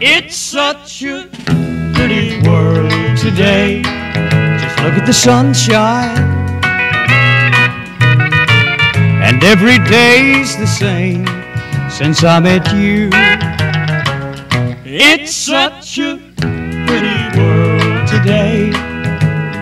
It's such a pretty world today. Just look at the sunshine. And every day's the same since I met you. It's such a pretty world today,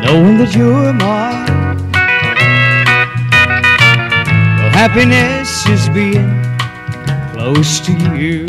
knowing that you're mine. Well, happiness is being close to you.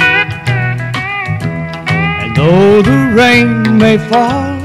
Though the rain may fall,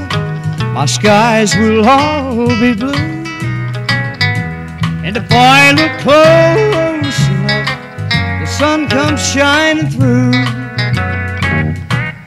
my skies will all be blue. And if I look close enough, the sun comes shining through.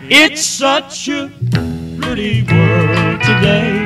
It's such a pretty world today.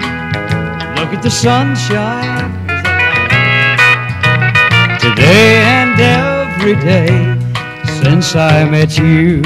Look at the sunshine. Today and every day since I met you.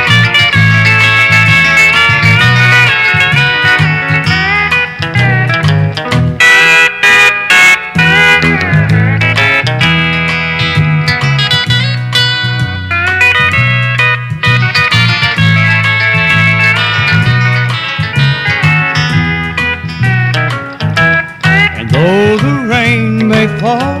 Rain may fall,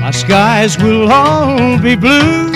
my skies will all be blue.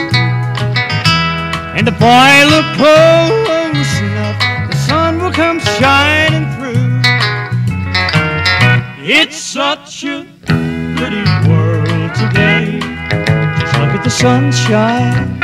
And if I look close enough, the sun will come shining through. It's such a pretty world today. Just look at the sunshine.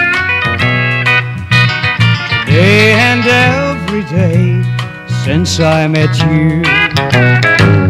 Today and every day since I met you.